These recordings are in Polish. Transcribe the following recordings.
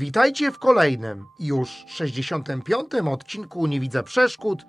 Witajcie w kolejnym, już 65. odcinku Nie Widzę Przeszkód,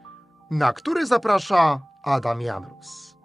na który zaprasza Adam Janus.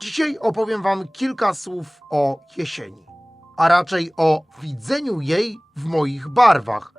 Dzisiaj opowiem Wam kilka słów o jesieni, a raczej o widzeniu jej w moich barwach.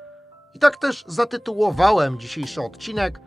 I tak też zatytułowałem dzisiejszy odcinek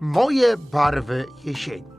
Moje barwy jesieni.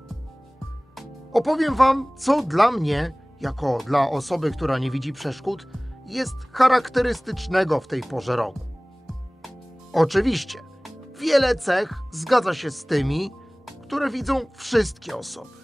Opowiem Wam, co dla mnie, jako dla osoby, która nie widzi przeszkód, jest charakterystycznego w tej porze roku. Oczywiście, wiele cech zgadza się z tymi, które widzą wszystkie osoby,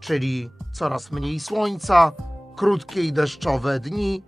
czyli coraz mniej słońca, krótkie i deszczowe dni,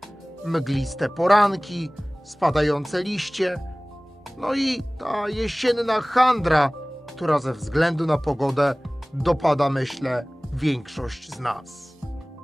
mgliste poranki, spadające liście, no i ta jesienna handra, która ze względu na pogodę dopada, myślę, większość z nas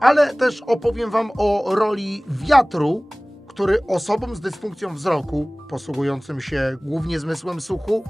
ale też opowiem Wam o roli wiatru, który osobom z dysfunkcją wzroku, posługującym się głównie zmysłem słuchu,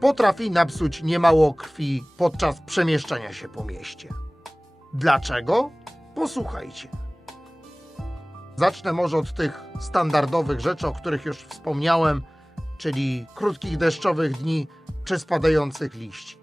potrafi napsuć niemało krwi podczas przemieszczania się po mieście. Dlaczego? Posłuchajcie. Zacznę może od tych standardowych rzeczy, o których już wspomniałem, czyli krótkich deszczowych dni czy spadających liści.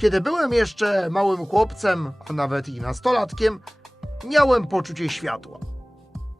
Kiedy byłem jeszcze małym chłopcem, a nawet i nastolatkiem, miałem poczucie światła.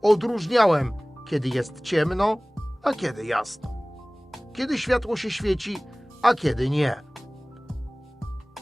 Odróżniałem, kiedy jest ciemno, a kiedy jasno. Kiedy światło się świeci, a kiedy nie.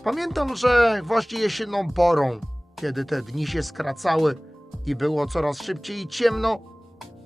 Pamiętam, że właśnie jesienną porą, kiedy te dni się skracały i było coraz szybciej ciemno,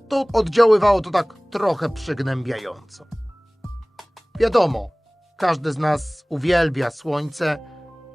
to oddziaływało to tak trochę przygnębiająco. Wiadomo, każdy z nas uwielbia słońce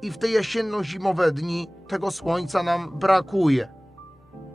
i w te jesienno-zimowe dni tego słońca nam brakuje.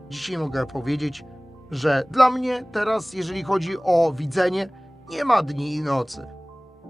Dzisiaj mogę powiedzieć, że dla mnie teraz, jeżeli chodzi o widzenie, nie ma dni i nocy.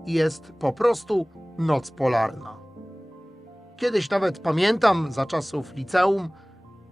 Jest po prostu noc polarna. Kiedyś nawet pamiętam za czasów liceum,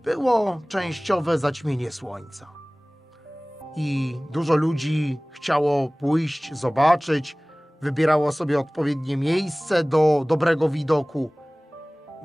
było częściowe zaćmienie słońca. I dużo ludzi chciało pójść, zobaczyć, wybierało sobie odpowiednie miejsce do dobrego widoku.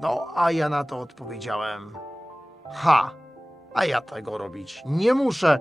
No, a ja na to odpowiedziałem: Ha, a ja tego robić nie muszę,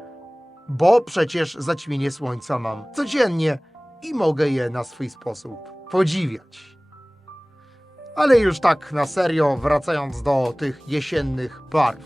bo przecież zaćmienie słońca mam codziennie i mogę je na swój sposób podziwiać. Ale już tak na serio, wracając do tych jesiennych barw.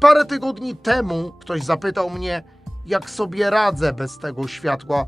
Parę tygodni temu ktoś zapytał mnie, jak sobie radzę bez tego światła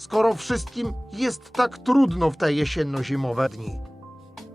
skoro wszystkim jest tak trudno w te jesienno-zimowe dni.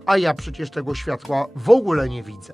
A ja przecież tego światła w ogóle nie widzę.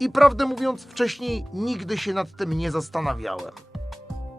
I prawdę mówiąc, wcześniej nigdy się nad tym nie zastanawiałem.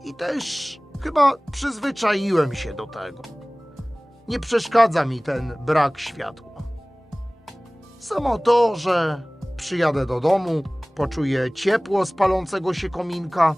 I też chyba przyzwyczaiłem się do tego. Nie przeszkadza mi ten brak światła. Samo to, że przyjadę do domu, poczuję ciepło z palącego się kominka,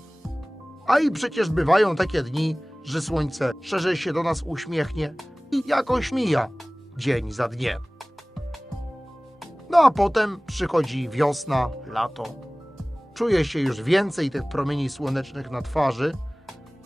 a i przecież bywają takie dni, że słońce szerzej się do nas uśmiechnie i jakoś mija dzień za dniem. No a potem przychodzi wiosna, lato. Czuje się już więcej tych promieni słonecznych na twarzy,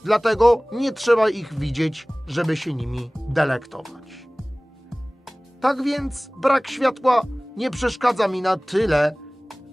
dlatego nie trzeba ich widzieć, żeby się nimi delektować. Tak więc brak światła nie przeszkadza mi na tyle,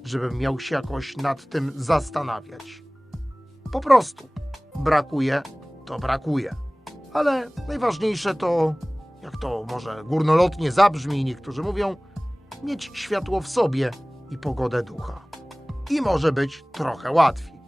żebym miał się jakoś nad tym zastanawiać. Po prostu brakuje to brakuje. Ale najważniejsze to, jak to może górnolotnie zabrzmi, niektórzy mówią, mieć światło w sobie i pogodę ducha. I może być trochę łatwiej.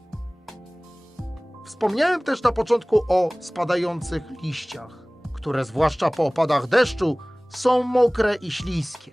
Wspomniałem też na początku o spadających liściach, które zwłaszcza po opadach deszczu są mokre i śliskie.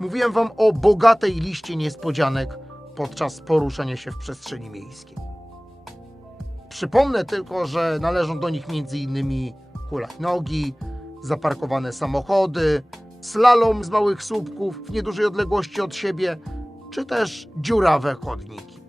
Mówiłem wam o bogatej liście niespodzianek podczas poruszania się w przestrzeni miejskiej. Przypomnę tylko, że należą do nich m.in. hulajnogi, zaparkowane samochody, slalom z małych słupków w niedużej odległości od siebie, czy też dziurawe chodniki.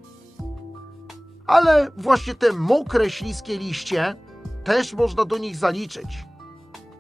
Ale właśnie te mokre, śliskie liście też można do nich zaliczyć.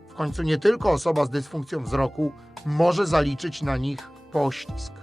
W końcu nie tylko osoba z dysfunkcją wzroku może zaliczyć na nich poślizg.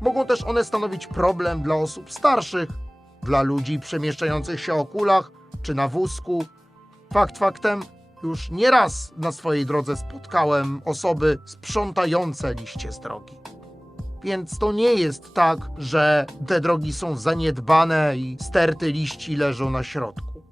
Mogą też one stanowić problem dla osób starszych, dla ludzi przemieszczających się o kulach czy na wózku. Fakt faktem, już nieraz na swojej drodze spotkałem osoby sprzątające liście z drogi. Więc to nie jest tak, że te drogi są zaniedbane i sterty liści leżą na środku.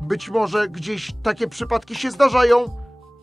Być może gdzieś takie przypadki się zdarzają,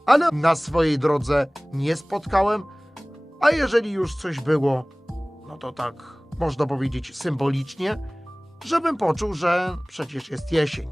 ale na swojej drodze nie spotkałem. A jeżeli już coś było, no to tak można powiedzieć symbolicznie, żebym poczuł, że przecież jest jesień.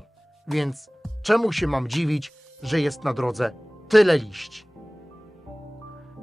Więc czemu się mam dziwić, że jest na drodze tyle liści?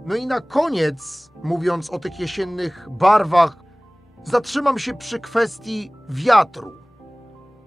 No i na koniec, mówiąc o tych jesiennych barwach, zatrzymam się przy kwestii wiatru.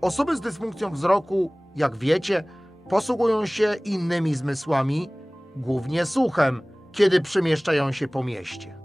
Osoby z dysfunkcją wzroku, jak wiecie, posługują się innymi zmysłami, głównie słuchem, kiedy przemieszczają się po mieście.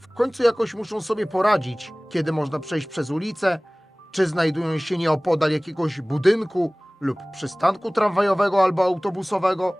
W końcu jakoś muszą sobie poradzić, kiedy można przejść przez ulicę, czy znajdują się nieopodal jakiegoś budynku lub przystanku tramwajowego albo autobusowego.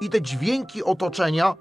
I te dźwięki otoczenia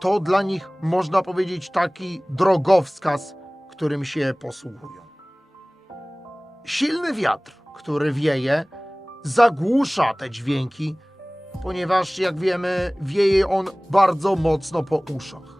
to dla nich, można powiedzieć, taki drogowskaz, którym się posługują. Silny wiatr, który wieje, zagłusza te dźwięki, ponieważ, jak wiemy, wieje on bardzo mocno po uszach.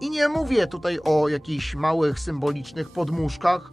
I nie mówię tutaj o jakichś małych symbolicznych podmuszkach,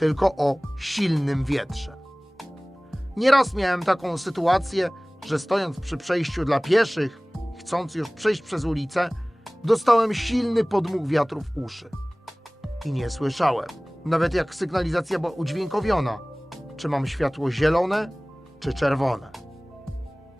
tylko o silnym wietrze. Nieraz miałem taką sytuację, że stojąc przy przejściu dla pieszych, chcąc już przejść przez ulicę, dostałem silny podmuch wiatru w uszy. I nie słyszałem, nawet jak sygnalizacja była udźwiękowiona, czy mam światło zielone, czy czerwone.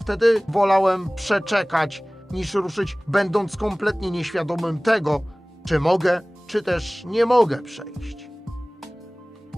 Wtedy wolałem przeczekać, niż ruszyć, będąc kompletnie nieświadomym tego, czy mogę, czy też nie mogę przejść.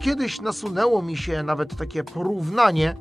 Kiedyś nasunęło mi się nawet takie porównanie,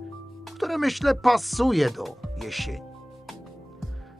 które myślę pasuje do jesieni.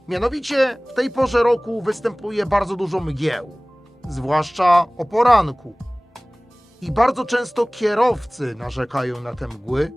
Mianowicie w tej porze roku występuje bardzo dużo mgieł, zwłaszcza o poranku. I bardzo często kierowcy narzekają na te mgły,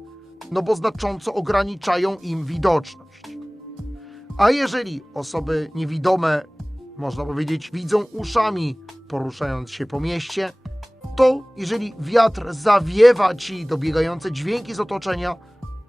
no bo znacząco ograniczają im widoczność. A jeżeli osoby niewidome, można powiedzieć, widzą uszami, poruszając się po mieście, to jeżeli wiatr zawiewa ci dobiegające dźwięki z otoczenia,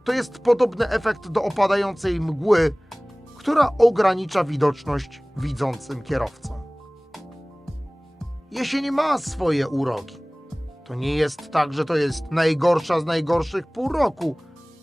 to jest podobny efekt do opadającej mgły, która ogranicza widoczność widzącym kierowcom. Jesień ma swoje uroki. To nie jest tak, że to jest najgorsza z najgorszych pół roku,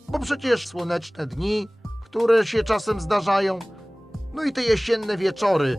bo przecież słoneczne dni, które się czasem zdarzają, no i te jesienne wieczory,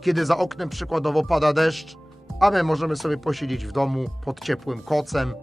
kiedy za oknem przykładowo pada deszcz, a my możemy sobie posiedzieć w domu pod ciepłym kocem,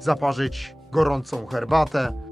zaparzyć gorącą herbatę,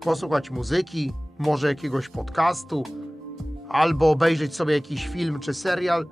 posłuchać muzyki, może jakiegoś podcastu, albo obejrzeć sobie jakiś film czy serial,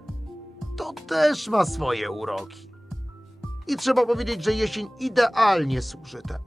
to też ma swoje uroki. I trzeba powiedzieć, że jesień idealnie służy temu.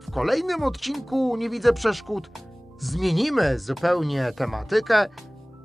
W kolejnym odcinku Nie widzę przeszkód. Zmienimy zupełnie tematykę,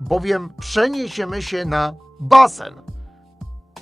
bowiem przeniesiemy się na basen.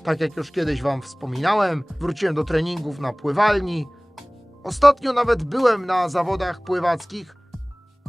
Tak jak już kiedyś Wam wspominałem, wróciłem do treningów na pływalni. Ostatnio nawet byłem na zawodach pływackich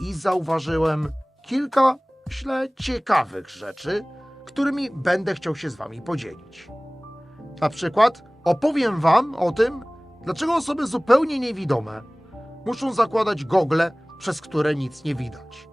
i zauważyłem kilka, myślę, ciekawych rzeczy, którymi będę chciał się z Wami podzielić. Na przykład opowiem Wam o tym, dlaczego osoby zupełnie niewidome muszą zakładać gogle, przez które nic nie widać.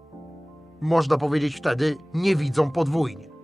Można powiedzieć wtedy, nie widzą podwójnie.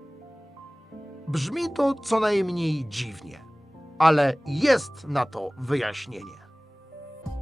Brzmi to co najmniej dziwnie, ale jest na to wyjaśnienie.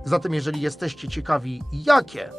Zatem, jeżeli jesteście ciekawi, jakie,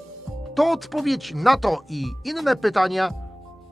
to odpowiedź na to i inne pytania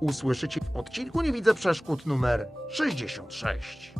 usłyszycie w odcinku Nie widzę przeszkód numer 66.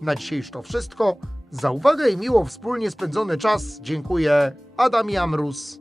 Na dzisiaj już to wszystko. Za uwagę i miło wspólnie spędzony czas dziękuję Adam Jamrus.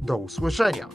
Do usłyszenia.